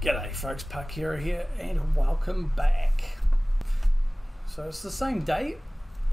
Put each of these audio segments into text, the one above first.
G'day folks, Parkera here and welcome back. So it's the same day,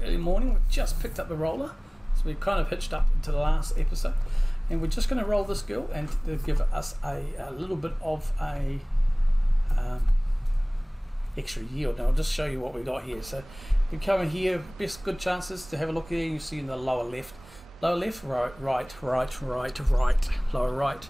early morning, we've just picked up the roller. So we kind of hitched up to the last episode and we're just going to roll this girl and give us a, a little bit of a um, extra yield. Now I'll just show you what we got here. So we come in here, best good chances to have a look here. You see in the lower left, lower left, right, right, right, right, right, lower right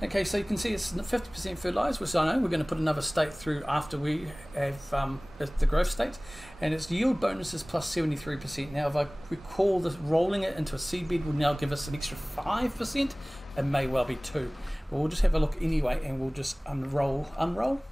Okay, so you can see it's 50% fertilised, which I know we're going to put another state through after we have um, the growth state, and its yield bonus is plus 73%. Now, if I recall, this rolling it into a seed bed will now give us an extra 5%, and may well be 2 but we'll just have a look anyway, and we'll just unroll, unroll.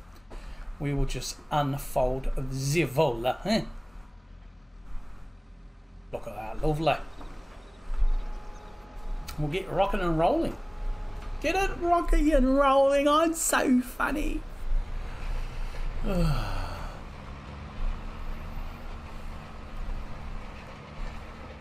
We will just unfold the vola. Eh? Look at that, lovely. We'll get rocking and rolling. Get it rocky and rolling on so funny.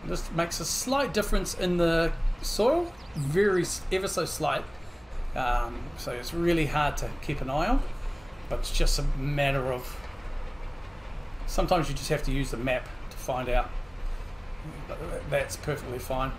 this makes a slight difference in the soil, very ever so slight. Um, so it's really hard to keep an eye on, but it's just a matter of sometimes you just have to use the map to find out. But that's perfectly fine.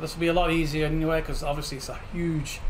This will be a lot easier anyway because obviously it's a huge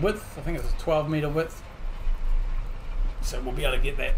width. I think it's a 12 meter width. So we'll be able to get that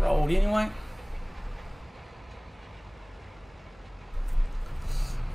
rolled anyway.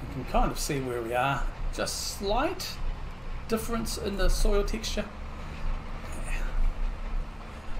You can kind of see where we are. Just slight difference in the soil texture.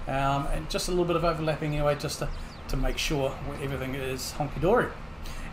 Um, and just a little bit of overlapping anyway just to, to make sure everything is honky-dory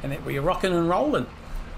and that we're rocking and rolling.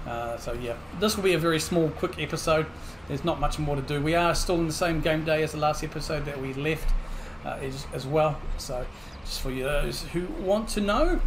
Uh, so yeah, this will be a very small, quick episode. There's not much more to do. We are still in the same game day as the last episode that we left uh, as, as, well. So just for those who want to know,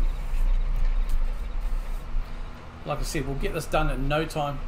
like I said, we'll get this done in no time.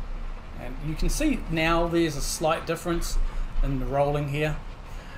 And you can see now there's a slight difference in the rolling here,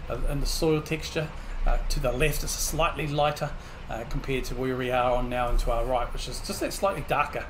uh, in the soil texture. Uh, to the left, it's slightly lighter uh, compared to where we are on now and to our right, which is just that slightly darker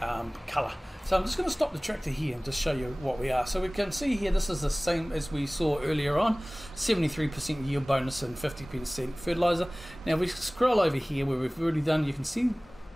um, colour. So I'm just going to stop the tractor here and just show you what we are. So we can see here this is the same as we saw earlier on, 73% yield bonus and 50% fertilizer. Now we scroll over here where we've already done, you can see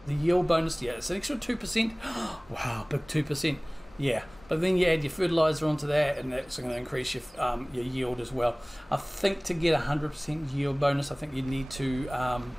the yield bonus, yeah, it's an extra 2%. wow, big 2%. Yeah, but then you add your fertilizer onto that, and that's going to increase your um, your yield as well. I think to get a 100% yield bonus, I think you need to um,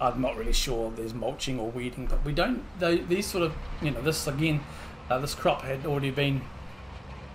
I'm not really sure there's mulching or weeding, but we don't. They, these sort of, you know, this again, uh, this crop had already been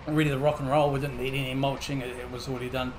ready to rock and roll. We didn't need any mulching; it, it was already done,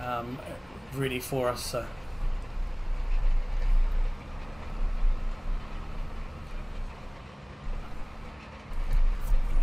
um, ready for us. So.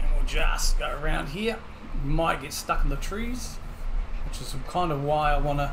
And we'll just go around here. might get stuck in the trees, which is kind of why I want to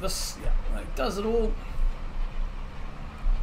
this, yeah, it does it all.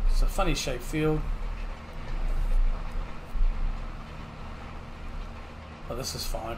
It's a funny shaped field. But this is fine.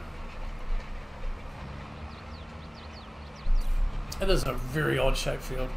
It is a very odd shaped field.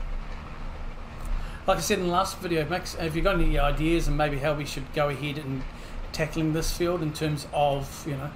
Like I said in the last video, Max, if you've got any ideas and maybe how we should go ahead and tackling this field in terms of, you know,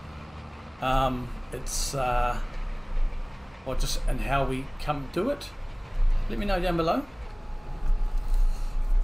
um, it's, uh, or just and how we come do it, let me know down below.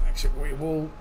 Actually, we will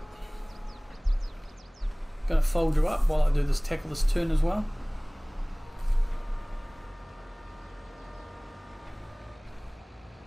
going to fold you up while I do this tackle this turn as well.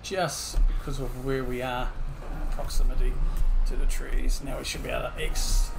Just because of where we are, proximity to the trees. Now we should be able to X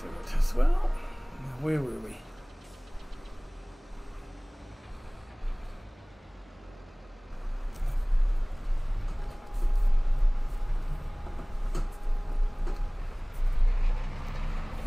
do it as well. Where were we?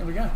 we go.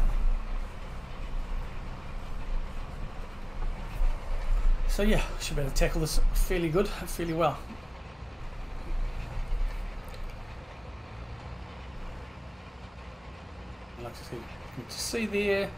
So yeah, should be able to tackle this fairly good, fairly well. Like to see, to see there,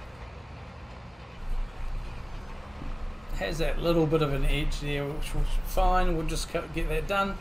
has that little bit of an edge there, which was fine. We'll just get that done.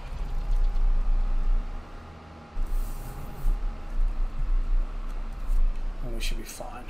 And we should be fine.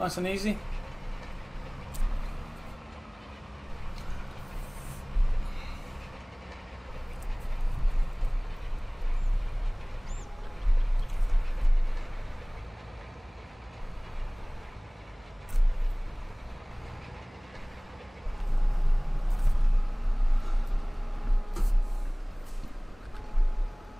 Nice and easy.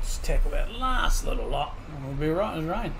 Just tackle that last little lot and we'll be right as rain.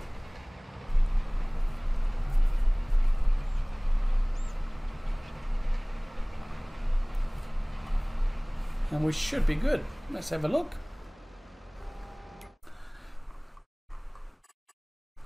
And we should be good. Let's have a look.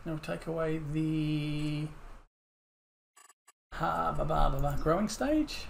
Now take away the ha ba ba ba growing stage.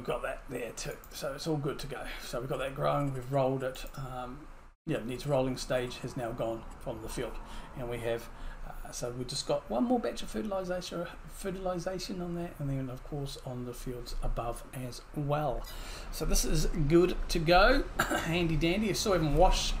We've got that there too. So it's all good to go. So we've got that growing, we've rolled it. Um, yeah, its rolling stage has now gone from the field. And we have, uh, so we've just got one more batch of fertilization, fertilization on that, and then of course on the fields above as well. So this is good to go. Handy dandy. I still haven't washed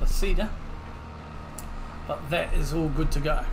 the seeder, but that is all good to go.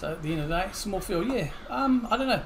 So at the end of the day, small field, yeah. Um, I don't know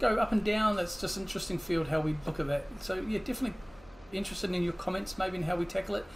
go up and down. That's just interesting field how we look at that. So yeah, definitely interested in your comments, maybe in how we tackle it.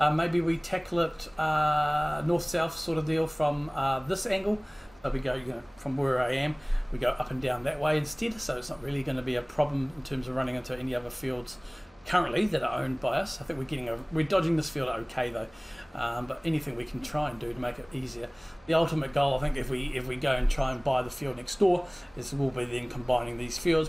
Uh, maybe we tackle it uh, north-south sort of deal from uh, this angle. So we go, you know, from where I am, we go up and down that way instead. So it's not really going to be a problem in terms of running into any other fields currently that are owned by us. I think we're getting a, we're dodging this field okay though, um, but anything we can try and do to make it easier. The ultimate goal, I think, if we if we go and try and buy the field next door, is we'll be then combining these fields.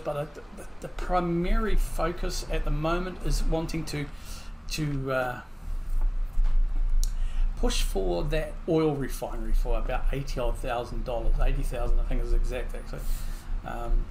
But the, the, the primary focus at the moment is wanting to to uh, push for that oil refinery for about eighty odd thousand dollars, eighty thousand I think is exact actually. Um,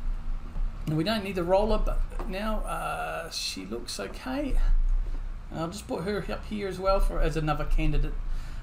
we don't need the roller, but now uh, she looks okay. I'll just put her up here as well for as another candidate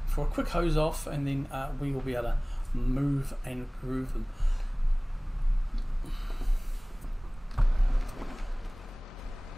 for a quick hose off, and then uh, we will be able to move and groove them.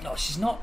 Oh, she's not.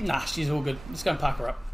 Nah, she's all good. Let's go and park her up.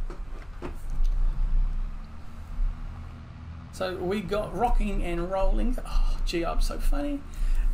So we got rocking and rolling. Oh, gee, I'm so funny.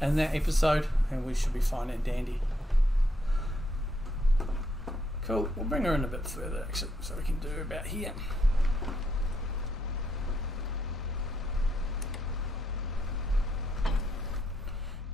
And that episode, and we should be fine and dandy. Cool. We'll bring her in a bit further, actually, so we can do about here.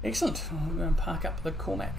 Excellent. We're going to park up the Cormac.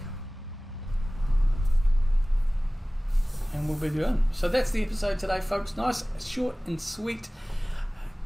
And we'll be done. So that's the episode today, folks. Nice, short and sweet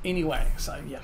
anyway, so yeah,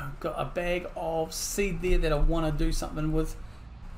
I've got a bag of seed there that I want to do something with.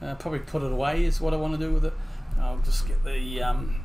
Uh, probably put it away is what I want to do with it. I'll just get the um,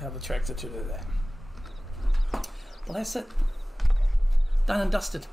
the tractor to do that. Well, that's it. Done and dusted.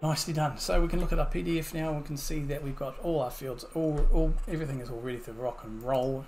Nicely done. So we can look at our PDA now. We can see that we've got all our fields, all, all everything is all ready to rock and roll.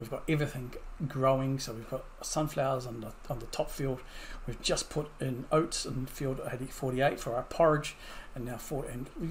We've got everything growing, so we've got sunflowers on the, on the top field. We've just put in oats in field 48 for our porridge, and now for and we,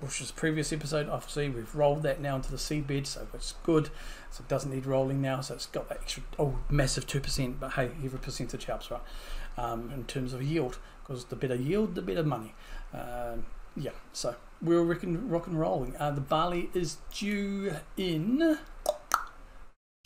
which is previous episode. Obviously, we've rolled that now into the seed bed, so it's good. So it doesn't need rolling now, so it's got that extra oh massive two percent. But hey, every percentage helps, right? Um, in terms of yield, because the better yield, the better money. Um, yeah, so we're rocking, rock and rolling. Uh, the barley is due in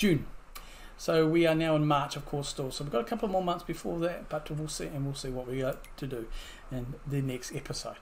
June. So we are now in March, of course, still. So we've got a couple more months before that, but we'll see, and we'll see what we got to do in the next episode.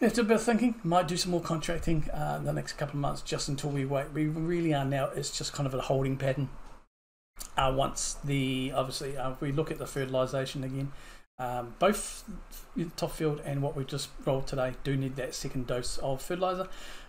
After a bit of thinking, might do some more contracting uh, the next couple of months, just until we wait. We really are now. It's just kind of a holding pattern. Uh, once the obviously, uh, we look at the fertilization again. Um, both top field and what we just rolled today do need that second dose of fertilizer.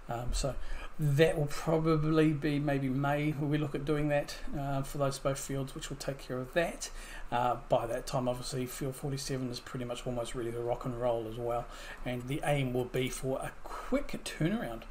Um, so that will probably be maybe May when we look at doing that uh, for those both fields, which will take care of that. Uh, by that time, obviously, field 47 is pretty much almost ready to rock and roll as well. And the aim will be for a quick turnaround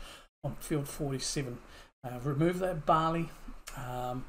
on field 47. Uh, remove that barley, um,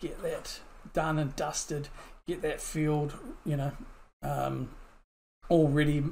get that done and dusted, get that field, you know, um, all ready,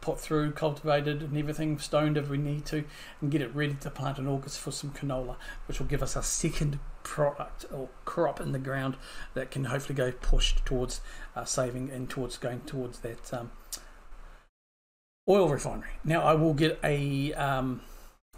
put through, cultivated, and everything, stoned if we need to, and get it ready to plant in August for some canola, which will give us our second product or crop in the ground that can hopefully go pushed towards uh, saving and towards going towards that um, oil refinery. Now, I will get a um,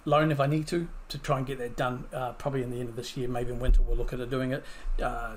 loan if I need to to try and get that done uh, probably in the end of this year, maybe in winter we'll look at it doing it, uh,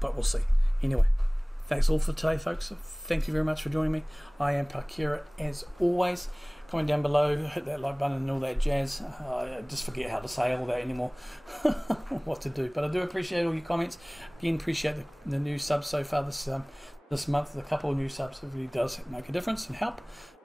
but we'll see. Anyway, thanks all for today, folks. Thank you very much for joining me. I am Parkera as always. Comment down below, hit that like button and all that jazz. Uh, I just forget how to say all that anymore, what to do. But I do appreciate all your comments. Again, appreciate the, the new subs so far this um, this month. The couple of new subs, it really does make a difference and help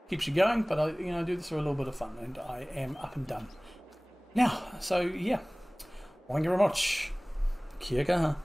keeps you going. But I, you know, I do this for a little bit of fun, and I am up and done now. So yeah, thank you very much. Kia kaha.